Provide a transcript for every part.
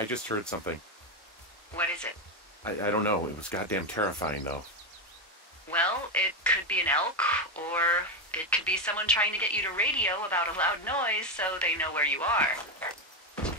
I just heard something. What is it? I, I don't know. It was goddamn terrifying, though. Well, it could be an elk, or it could be someone trying to get you to radio about a loud noise so they know where you are.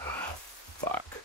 Ah, fuck.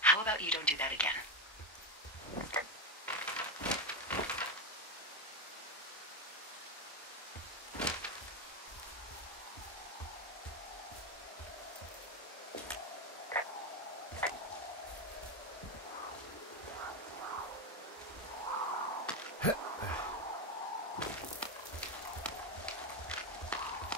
How about you don't do that again?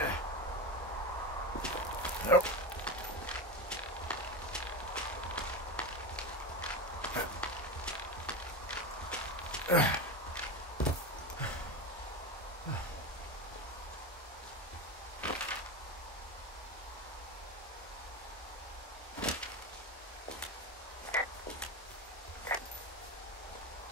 Eh. Nope.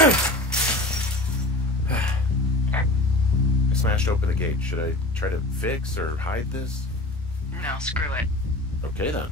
I smashed open the gate. Should I try to fix or hide this? No, screw it. Okay then.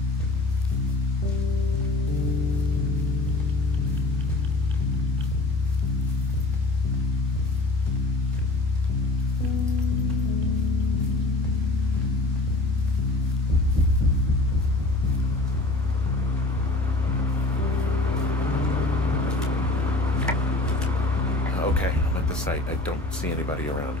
Don't see anybody around.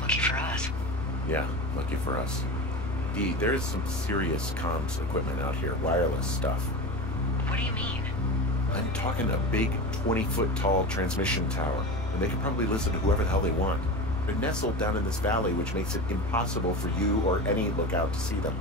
Lucky for us. Yeah, lucky for us. D, there is some serious comms equipment out here, wireless stuff. What do you mean? I'm talking a big 20 foot tall transmission tower, and they can probably listen to whoever the hell they want. They're nestled down in this valley, which makes it impossible for you or any lookout to see them.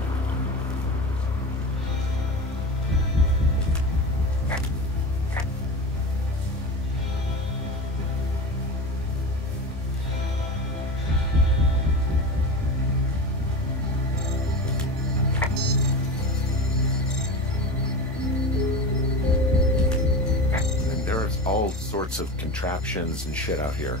All sorts of contraptions and shit out here.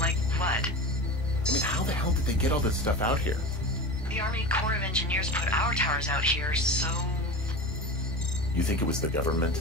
Like what? I mean, how the hell did they get all this stuff out here? The Army Corps of Engineers put our towers out here, so You think it was the government?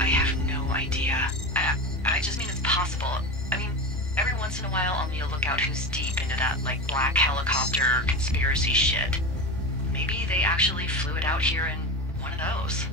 I have no idea. I, I just mean it's possible. I mean, every once in a while I'll need a lookout who's deep into that, like, black helicopter conspiracy shit. Maybe they actually flew it out here in one of those.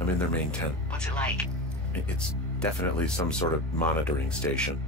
I'm in their main tent. What's it like? It's definitely some sort of monitoring station.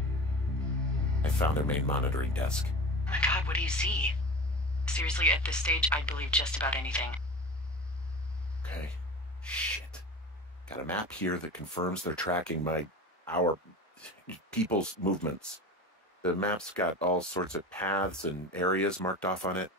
I found their main monitoring desk. Oh my god, what do you see? Seriously, at this stage, I'd believe just about anything. Okay. Shit. Got a map here that confirms they're tracking my our people's movements. The map's got all sorts of paths and areas marked off on it.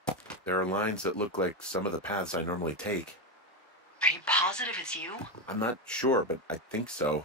There are lines that look like some of the paths I normally take. Are you positive it's you? I'm not sure, but I think so.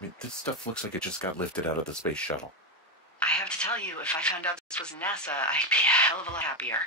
I mean, this stuff looks like it just got lifted out of the space shuttle. I have to tell you, if I found out this was NASA, I'd be a hell of a lot happier.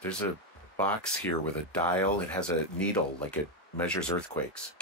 There's a box here with a dial. It has a needle, like it measures earthquakes.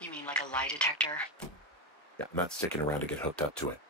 You mean like a lie detector? Yeah, I'm not sticking around to get hooked up to it.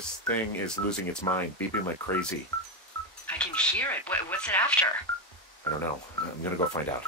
This thing is losing its mind, beeping like crazy. I can hear it. What, what's it after? I don't know. I'm gonna go find out.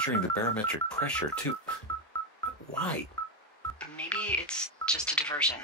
Measuring the barometric pressure, too. Why? Maybe it's just a diversion.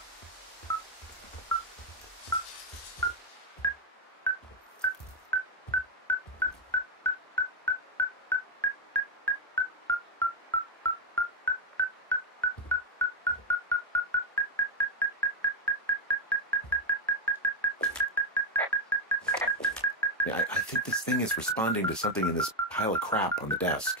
I, I think this thing is responding to something in this pile of crap on the desk.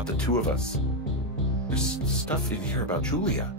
About the two of us. There's stuff in here about Julia.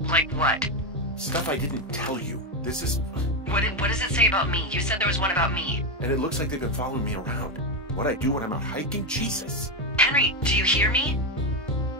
Like what? Stuff I didn't tell you. This is. What, did- what does it say about me? You said there was one about me. And it looks like they've been following me around. What I do when I'm out hiking? Jesus. Henry, do you hear me?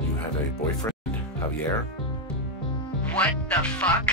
You have a boyfriend, Javier? What the fuck?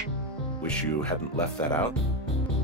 Wish you hadn't left that out.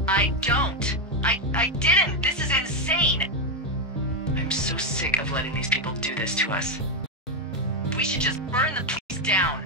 I don't. I I didn't. This is insane. I'm so sick of letting these people do this to us. We should just burn the place down.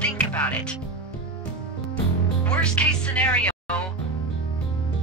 Think about it. Worst case scenario. Uh,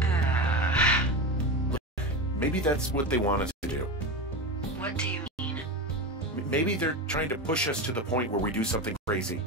Maybe that's what they want us to do. what do you mean? Maybe they're trying to push us to the point where we do something crazy.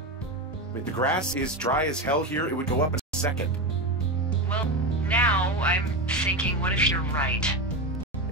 The grass is dry as hell here. It would go up in a second. Well, now I'm thinking, what if you're right?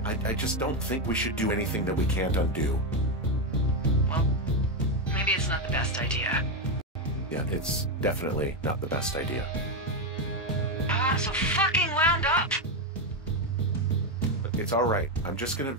I, I just don't think we should do anything that we can't undo. Well, maybe it's not the best idea. Yeah, it's definitely not the best idea. Ah, so fucking wound up. It's all right. I'm just gonna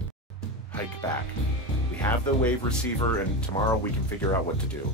hike back. We have the wave receiver, and tomorrow we can figure out what to do.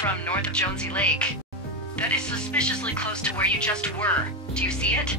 From north of Jonesy Lake. That is suspiciously close to where you just were. Do you see it?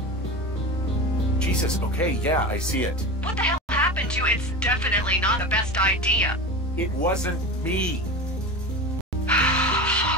Jesus. Okay, yeah, I see it. What the hell happened to It's definitely not the best idea. It wasn't me.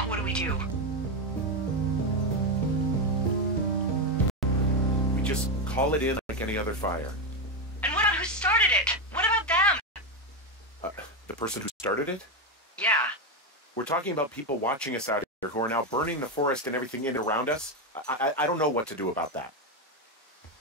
what do we do? We just call it in like any other fire. And what about who started it? What about them? Uh, the person who started it? Yeah. We're talking about people watching us out here who are now burning the forest and everything in around us. I, I, I don't know what to do about that.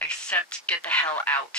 Except get the hell out.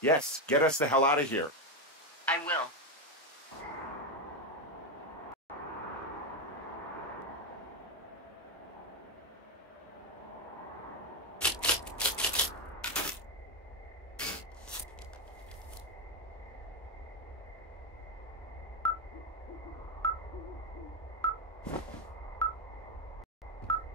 Yes, get us the hell out of here. I will.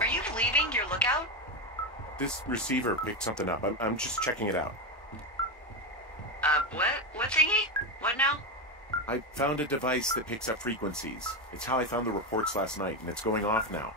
Are you leaving your lookout? This receiver picked something up. I'm, I'm just checking it out. Uh, what? What thingy? What now? I found a device that picks up frequencies. It's how I found the reports last night, and it's going off now.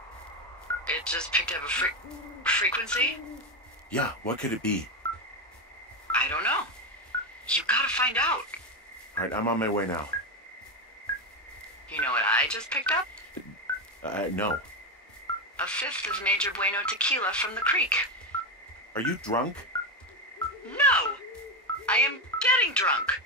It just picked up a fre- frequency? Yeah, what could it be? I don't know. You gotta find out. All right, I'm on my way now. You know what I just picked up? Uh, no. A fifth of Major Bueno tequila from the creek. Are you drunk? No! I am getting drunk.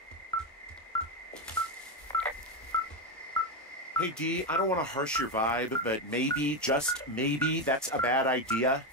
Hey, D, I don't want to harsh your vibe, but maybe, just maybe, that's a bad idea.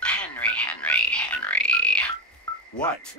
Henry, Henry, Henry. What?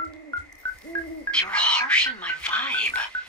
You're harshing my vibe.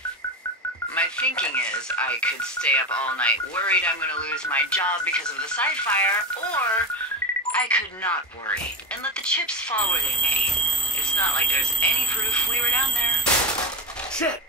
My thinking is I could stay up all night worried I'm gonna lose my job because of the side fire, or I could not worry and let the chips fall where they may. It's not like there's any proof we were down there. Shit!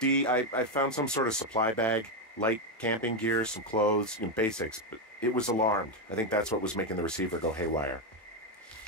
D, I, I found some sort of supply bag, light camping gear, some clothes, you know, basics, but it was alarmed. I think that's what was making the receiver go haywire.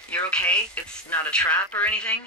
You're okay? It's not a trap or anything?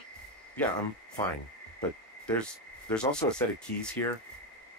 Yeah, I'm fine, but there's there's also a set of keys here.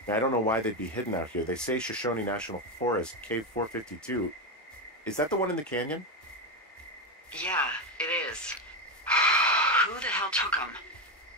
I don't know why they'd be hidden out here. They say Shoshone National Forest, Cave 452. Is that the one in the canyon? Yeah, it is. Who the hell took them?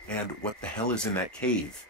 And what the hell is in that cave?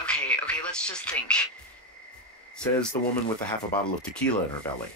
Okay, okay, let's just think. Says the woman with a half a bottle of tequila in her belly.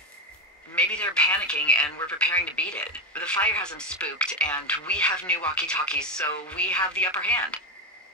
Maybe they're panicking and we're preparing to beat it. The fire hasn't spooked, and we have new walkie-talkies, so we have the upper hand.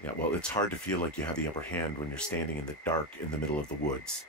Yeah, well, it's hard to feel like you have the upper hand when you're standing in the dark in the middle of the woods.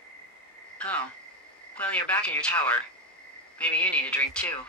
Oh. Well, you're back in your tower. Maybe you need a drink too.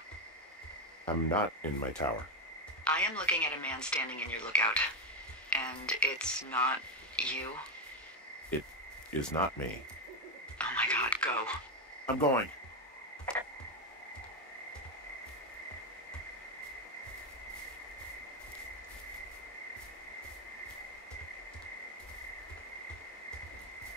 I'm not in my tower. I am looking at a man standing in your lookout. And it's not you? It is not me. Oh my god, go. I'm going.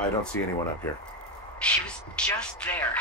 I don't see anyone up here. She was just there.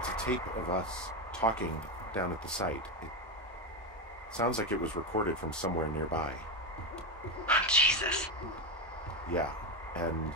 It's a tape of us talking down at the site. It sounds like it was recorded from somewhere nearby. Oh, Jesus. Yeah, and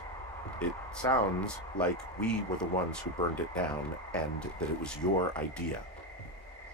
it sounds like we were the ones who burned it down and that it was your idea.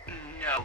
No.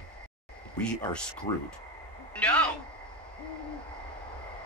We are screwed. No!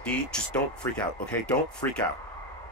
Dee, just don't freak out, okay? Don't freak out.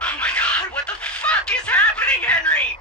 Oh my god, what the fuck is happening, Henry?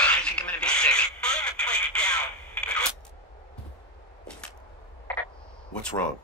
I think I'm gonna be sick. What's wrong?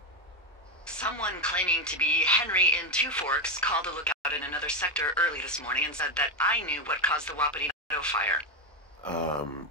Someone claiming to be Henry in Two Forks called a lookout in another sector early this morning and said that I knew what caused the Wapiti fire. Um,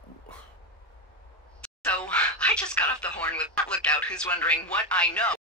So I just got off the horn with that lookout who's wondering what I know,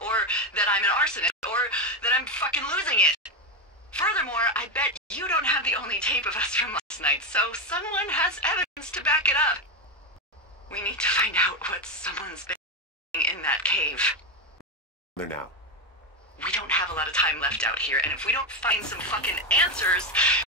or that I'm an arsonist, or that I'm fucking losing it. Furthermore, I bet you don't have the only tape of us from last night, so someone has evidence to back it up. We need to find out what someone's been doing in that cave. there now. We don't have a lot of time left out here, and if we don't find some fucking answers,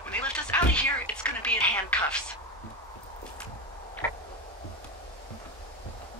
when they lift us out of here, it's gonna be in handcuffs.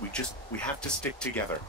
We just, we have to stick together,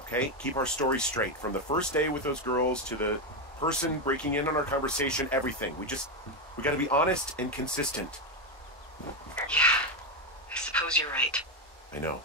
okay? Keep our story straight. From the first day with those girls to the person breaking in on our conversation, everything. We just, we gotta be honest and consistent. Yeah, I suppose you're right. I know.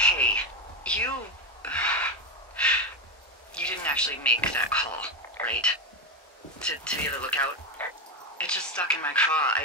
Hey, you. You didn't actually make that call, right? To, to the other lookout? It just stuck in my craw. I,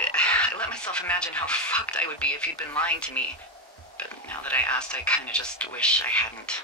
I let myself imagine how fucked I would be if you'd been lying to me. But now that I asked, I kinda just wish I hadn't.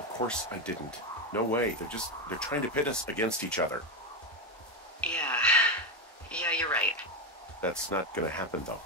Of course I didn't. No way. They're just, they're trying to pit us against each other. Yeah. Yeah, you're right. That's not gonna happen, though.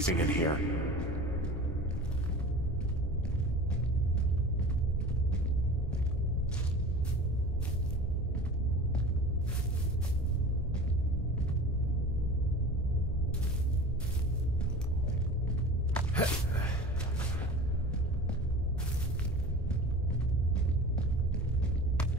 Freezing in here.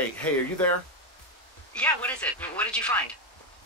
Hey, hey, are you there? Yeah, what is it? What did you find?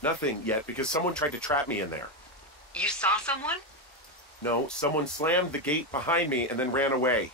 Nothing yet because someone tried to trap me in there. You saw someone? No, someone slammed the gate behind me and then ran away.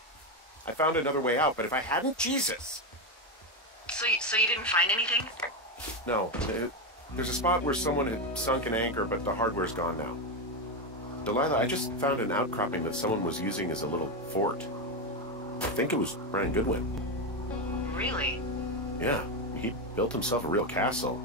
I found another way out, but if I hadn't, Jesus! So, you, so you didn't find anything? No, th- there's a spot where someone had sunk an anchor, but the hardware's gone now. Delilah, I just found an outcropping that someone was using as a little fort. I think it was Brian Goodwin. Really? Yeah, he built himself a real castle.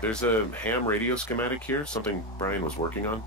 There's a ham radio schematic here, something Brian was working on.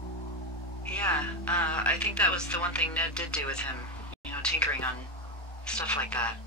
I think that was the one thing Ned did do with him. You know, tinkering on stuff like that.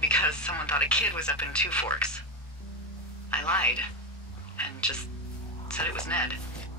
Because someone thought a kid was up in Two Forks. I lied, and just said it was Ned.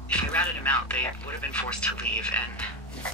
If I ratted him out, they would have been forced to leave, and.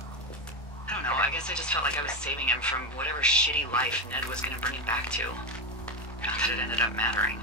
I don't know, I guess I just felt like I was saving him from whatever shitty life Ned was gonna bring him back to. Not that it ended up mattering.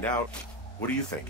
Find out. What do you think?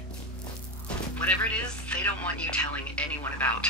Whatever it is, they don't want you telling anyone about.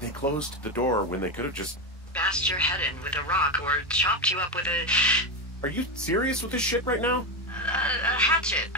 They closed the door when they could have just. Bashed your head in with a rock or chopped you up with a, Are you serious with this shit right now? a, a hatchet.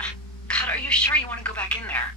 God, are you sure you want to go back in there?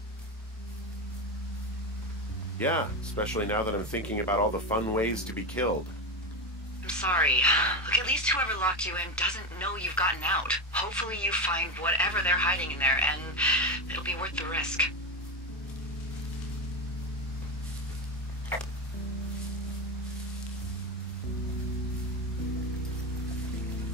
Yeah, especially now that I'm thinking about all the fun ways to be killed. Sorry. Look, at least whoever locked you in doesn't know you've gotten out. Hopefully you find whatever they're hiding in there, and it'll be worth the risk.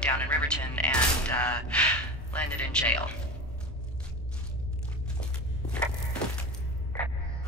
Down in Riverton and, uh, landed in jail.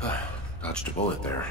Dodged a bullet there.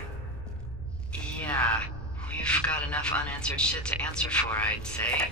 Yeah, we've got enough unanswered shit to answer for, I'd say.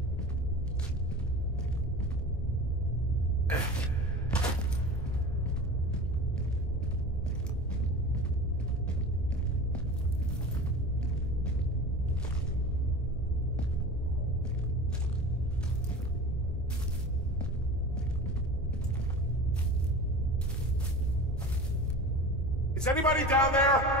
Is anybody down there?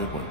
You're Brian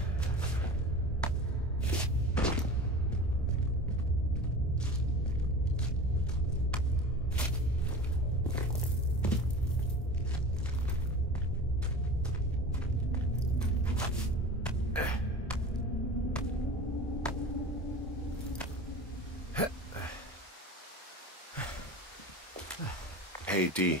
Hey, D.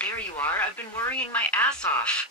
There you are. I've been worrying my ass off.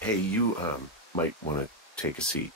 Hey, you, um, might want to take a seat.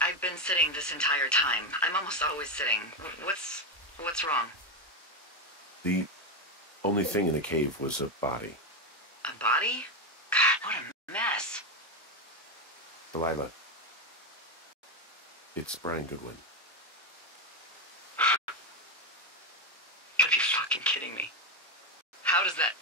I've been sitting this entire time. I'm almost always sitting. What's what's wrong? The only thing in the cave was a body. A body? God, what a mess. Delilah. It's Brian Goodwin. Gotta be fucking kidding me. How does that?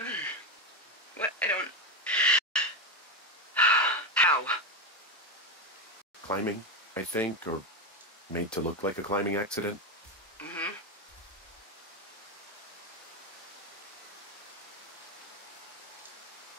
Mm. What? I don't. How? Climbing, I think, or made to look like a climbing accident. Mm-hmm.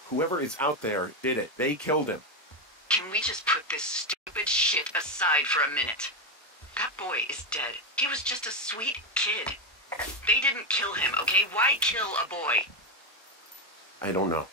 Whoever is out there did it. They killed him. Can we just put this stupid shit aside for a minute? That boy is dead. He was just a sweet kid. They didn't kill him, okay? Why kill a boy? I don't know.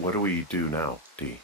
What do we do now, Dee?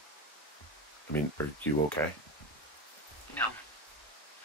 I mean, are you okay? No,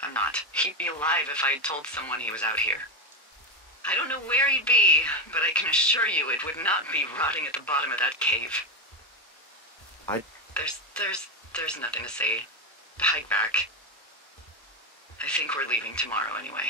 I'm not. He'd be alive if I had told someone he was out here. I don't know where he'd be, but I can assure you it would not be rotting at the bottom of that cave. I There's, there's, there's nothing to say. Hike back. I think we're leaving tomorrow anyway.